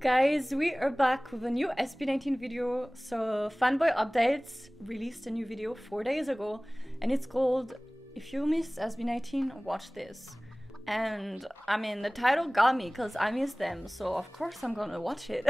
Guys, we are back with a new SB19 video. So, Fanboi Updates released a new video four days ago, and it's called If You Miss SB19, Watch This. And I mean, the title got me because I miss them, so of course I'm gonna watch it.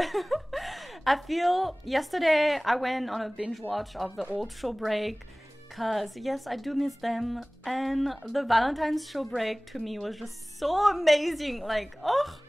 I feel yesterday I went on a binge watch of the old ShowBreak because yes, I do miss them, and the Valentine's ShowBreak to me was just so amazing. Like, oh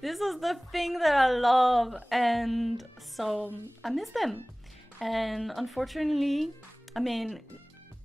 this is the thing that I love, and so I miss them. And unfortunately, I mean,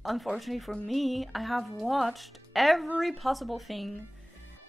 unfortunately for me, I have watched every possible thing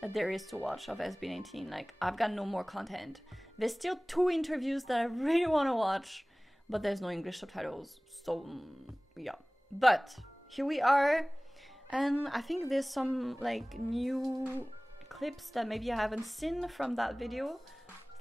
that there is to watch of SB19. Like, I've got no more content. There's still two interviews that I really want to watch, but there's no English subtitles. So, mm, yeah. But here we are, and I think there's some like new clips that maybe I haven't seen from that video.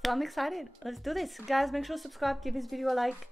So I'm excited. Let's do this. Guys, make sure to subscribe, give this video a like.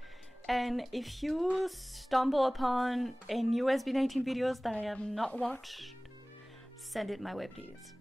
And if you stumble upon a new SB19 videos that I have not watched, send it my way, please.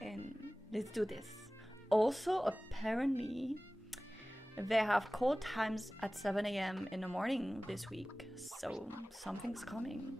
And let's do this. Also, apparently, they have cold times at 7 a.m. in the morning this week. So something's coming.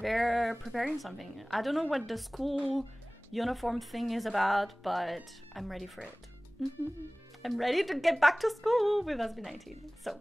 They're preparing something. I don't know what the school uniform thing is about, but I'm ready for it. Mm-hmm. I'm ready to get back to school with SB19. So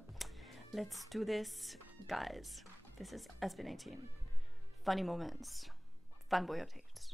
let's do this, guys. This is SB19. Funny moments. Fanboy updates.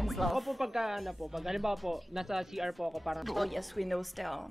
Oh my gosh, Ken's Ako love. po pagka ano po, pag halimbawa po, nasa CR po ako parang Oh yes, we know still.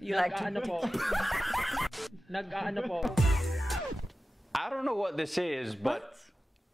You like to nag-ano po. nag-ano po. I don't know what this is, but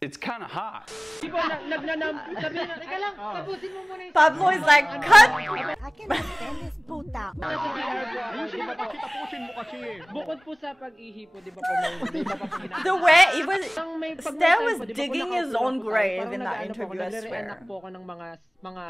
it's kind of hot. Di po, nag nagnanam, sabi na, teka lang, Oh. tapusin mo muna yung Pablo is like, cut! I cannot stand this puta. nasa CR po ako, di ba po? Tapusin mo kasi eh. Bukod po sa pag-ihi po, di ba po, may, may iba pa po ginagawa. The way it was, Ang may- pag may Stan time was po, di ba po, digging his nakaupo own po tayo, grave parang in that nag-ano po ako, interview, I nagre-reenact swear. po ako ng mga mga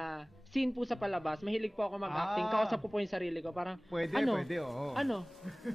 scene po sa palabas. Mahilig po ako mag-acting. Ah. Kausap ko po yung sarili ko. Parang, Pwede, ano? pwede, oo. Ano?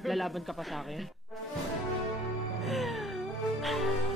Lalaban ka pa sa akin?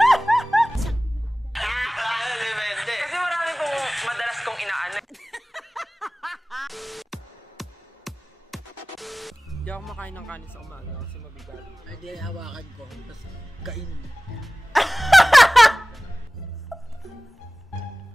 Makain ng kanin sa umaga kasi mabigat. Ay, di hawakan ko. Tapos kainin mo.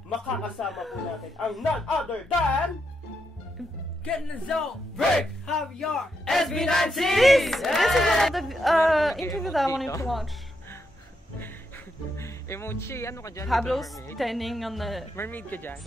makakasama po natin ang none other than Get in the zone! Break! Have your SB19! This is one of the uh, interview that I wanted to watch. Emoji, ano ka dyan? Pablo's standing on the. Mermaid ka dyan?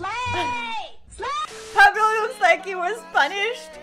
Pablo looks like he was punished.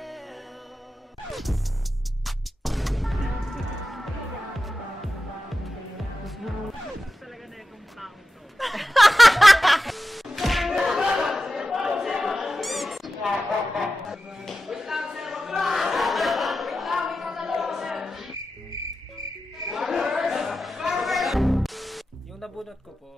Yung nabunot ko po,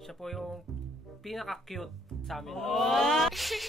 siya po yung pinaka-cute sa amin.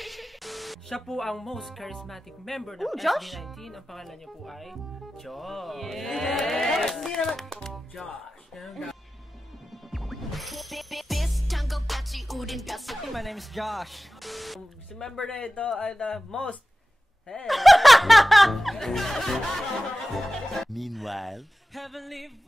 siya po ang most charismatic member ng Oh, Josh! SB19. Ang pangalan niya po ay Josh. Josh. My name is Josh. Si member na ito ay the most Hey! Meanwhile, Heavenly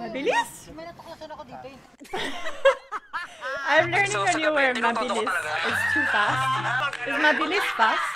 Mabilis? May natuklasan ako dito eh. I'm learning So, a sa new gabi, word, mabilis. It's too fast. Is mabilis fast?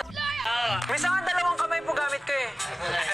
Minsan nga dalawang kamay po gamit ko eh.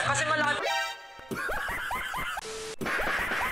Kasi malaki.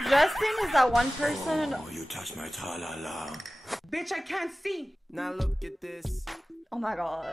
Justin is that one person. Oh, you touch my tra-la-la. Bitch, I can't see! Now look at this. Oh my god.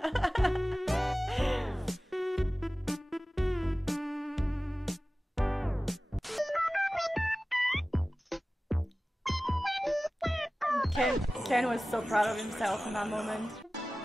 Ken, Ken was so proud of himself in that moment.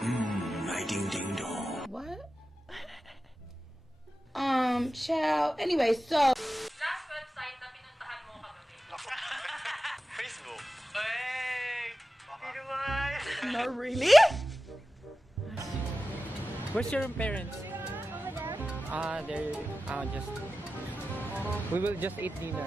Mmm, my Ding ding dong. What? Um, child. Anyway, so. Facebook. Hey! Not really? Where's your parents? Ah, they're ah just. We will just eat dinner.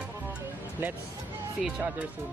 Let's see each other soon.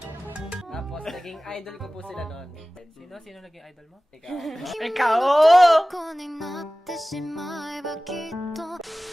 Tapos, naging idol ko po sila noon. Sino? Sino naging idol mo? Ikaw. Ikaw!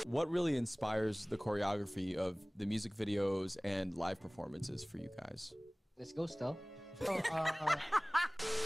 What really inspires the choreography of the music videos and live performances for you guys? Let's go, Stell. Oh. Uh, uh.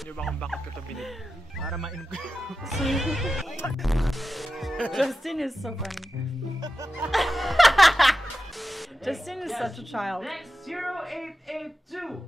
Hindi ba kung bakit ko ito binili? Para mainom ko. Justin is so funny. Justin is such a child. Next, 0882.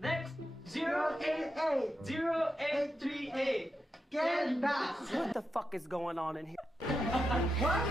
Next, 088 0838. Get back. What the fuck is going on in here? What?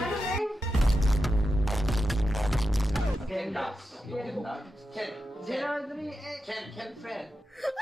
Ano name? Ken Das. Ken Das. Ken. 038. Ken. Ken Fred.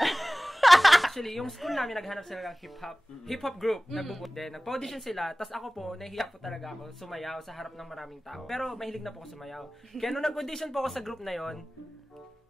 Actually, yung school namin naghanap sila ng hip-hop hip-hop group. Nagbubu- Then, nagpa-audition sila. Tapos ako po, nahihiya po talaga ako sumayaw sa harap ng maraming tao. Pero mahilig na po ako sumayaw. Kaya nung nag-audition po ako sa group na yon,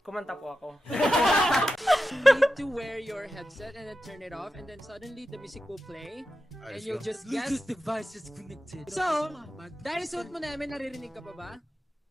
kumanta po ako. need to wear your headset and then turn it off and then suddenly the music will play and you'll just guess device is connected. So, dahil suot mo namin, naririnig ka pa ba?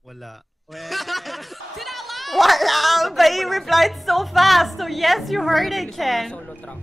Wala. Wow! But he replied so fast. So yes, you heard it, Ken. Solo track.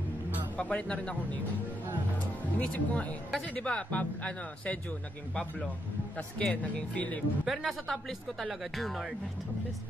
Papalit na rin akong name. Inisip ko nga eh. Kasi di ba, ano, Sejun naging Pablo, tas Ken naging Felip. Pero nasa top list ko talaga, Junard.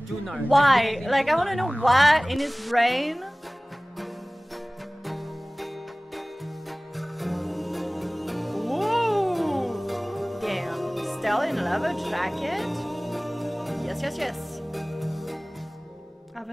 Junard. Why? Like, I want to know what in his brain. Ooh! Damn. Stella in a jacket? Yes, yes, yes.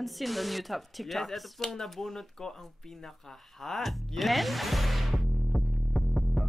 I haven't seen the new top Yes, ito pong nabunot ko ang pinaka-hot. Ken?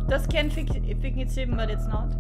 Does Ken think, think it's him, but it's not?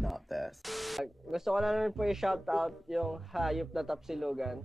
Not this. Gusto ko na rin po i-shoutout yung hayop na tapsilugan.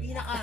Pinaka,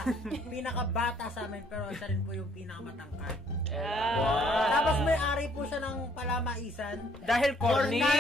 pinaka bata sa amin pero siya rin po yung pinakamatangkad. Wow. Tapos may ari po siya ng palamaisan. Dahil corny.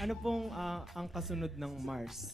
Ano pong ah, ang kasunod ng Mars?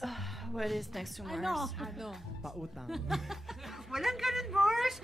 What is next to Mars? Ano? Ano? Pautang. Walang ganun, Boss!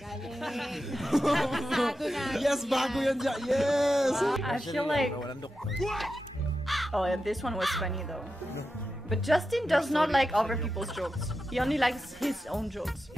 Galing. Na. yes, bago yan dyan. Yes! I feel like. Oh, and this one was funny though. But Justin does not like other people's jokes. He only likes his own jokes.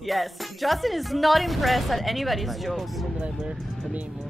Yes, Justin is not impressed at anybody's jokes. Pogi driver, sabihin mo.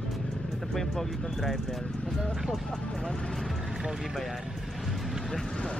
Ito po yung pogi kong driver. Pogi ba yan?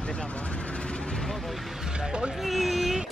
Tingnan mo. Pogi driver. Pogi!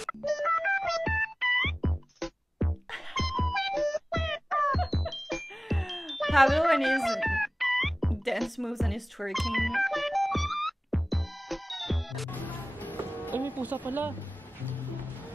Pablo and his dance moves and his twerking. Ay, may pusa pala. Up?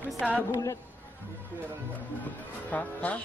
Nagulat. Ha? Ha?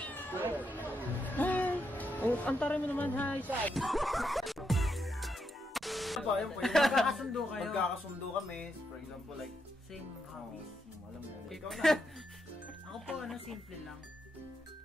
Hi! Oh, ang taray mo naman, hi! Magkakasundo kayo. Magkakasundo kami. For example, like, Same hobbies. alam mo. Ikaw na. Ako po, ano, simple lang.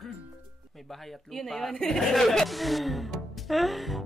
May bahay at lupa. Yun na yun.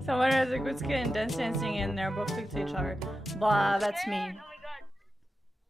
Someone has a good skin, dance dancing, and they're both to each other. Blah, that's me.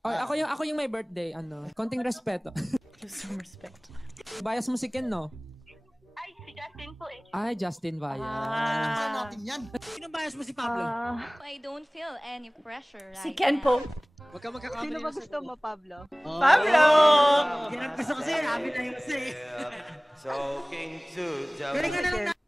Ay, ako yung ako yung may birthday, ano. Konting respeto. Just some respect. Bias mo si Ken, no? Ay, si Justin po eh. Ay, Justin Bias. Ah. Sino bias mo si Pablo? Ah, I don't feel any pressure right si Ken po. Huwag ka magkakamali Sino ba gusto mo, Pablo? Pablo! Yan ang gusto kasi, sabi na yun kasi. Talking to the Galing ka na lang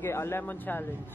Sige, ah, lemon challenge.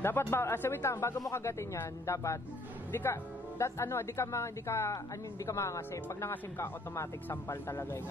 Dapat ba, ah, wait lang, bago mo kagatin yan, dapat, di ka, that, ano, di ka, ma, di ka, I mean, di ka mangasim. Pag nangasim ka, automatic sampal talaga yun.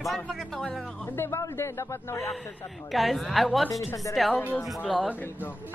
Saan magkatawa lang ako? Hindi, bawal din. Dapat no reactions at all. Guys, I watched Kasi director lang, vlog.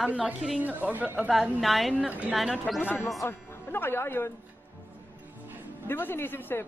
I'm not kidding, over, about nine, nine or ten Tapusin mo. times. Oh, ano kaya yun? Di ba sinisip-sip?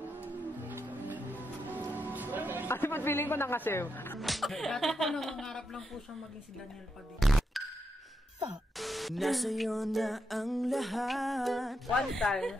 Ano ba't feeling ko nangasim? Dati po nangangarap lang po siyang maging si Daniel Padilla. Nasa'yo na ang lahat. One time,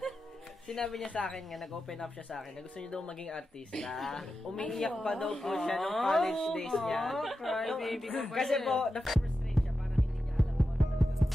sinabi niya sa akin nga, nag-open up siya sa akin na gusto niya daw maging artista. Umiiyak pa daw po siya nung college days niya. cry baby pa Kasi po, na-frustrate siya, parang hindi niya alam kung ano talaga.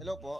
Hello po.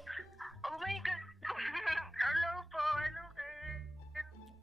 Oh my God. Hello po. Hello, Ken.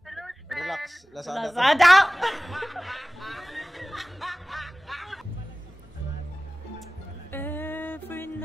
Hello, Stan. Relax. Lazada. Lazada!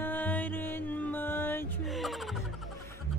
night in my dream,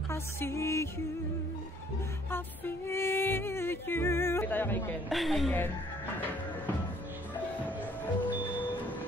I see you, I feel you. tayo kay Ken. Hi, Ken.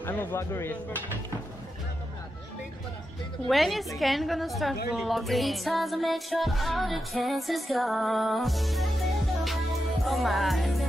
I'm a vlogger. When is Ken gonna start vlogging? to make sure all the chances gone. Oh my.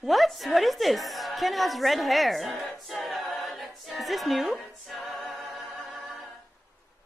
What? What is this? Ken has red hair. Is this new?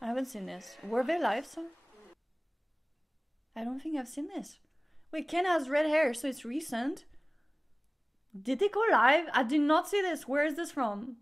I haven't seen this. Were they live song? I don't think I've seen this. Wait, Ken has red hair, so it's recent. Did they go live? I did not see this. Where is this from?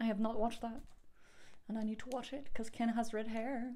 I have not watched that. And I need to watch it because Ken has red hair.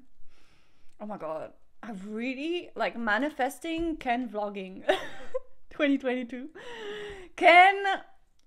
Oh my god. I've really like manifesting Ken vlogging 2022. Ken,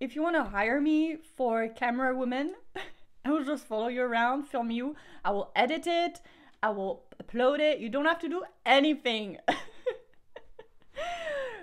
if you want to hire me for camera woman, I will just follow you around, film you. I will edit it. I will upload it. You don't have to do anything.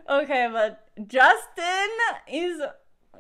okay, but Justin is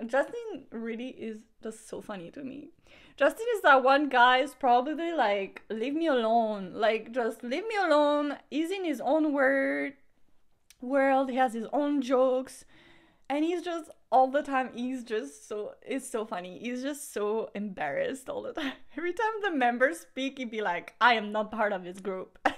Justin really is just so funny to me. Justin is that one guy is probably like, leave me alone. Like, just leave me alone. He's in his own word world. He has his own jokes. And he's just all the time, he's just so it's so funny. He's just so embarrassed all the time. Every time the members speak, he'd be like, I am not part of this group.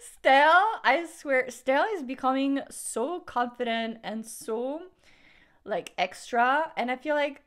Stell, I swear, Stell is becoming so confident and so like extra. And I feel like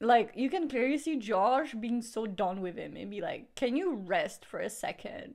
like you can clearly see Josh being so done with him and be like, Can you rest for a second?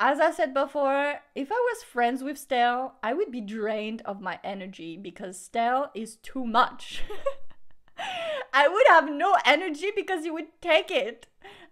As I said before, if I was friends with Stell, I would be drained of my energy because Stell is too much. I would have no energy because he would take it.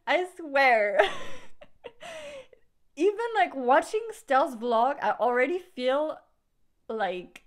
I swear. Even like watching Stell's vlog, I already feel like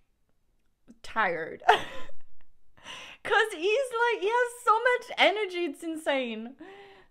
tired. Cause he's like he has so much energy, it's insane.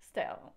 Still.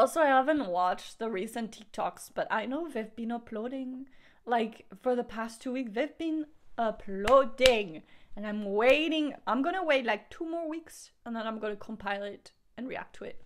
Also, I haven't watched the recent TikToks, but I know they've been uploading. Like for the past two weeks, they've been uploading, and I'm waiting. I'm gonna wait like two more weeks, and then I'm gonna compile it and react to it.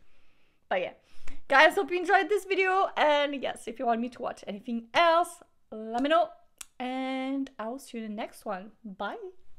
But yeah, guys, hope you enjoyed this video. And yes, if you want me to watch anything else, let me know. And I'll see you in the next one. Bye.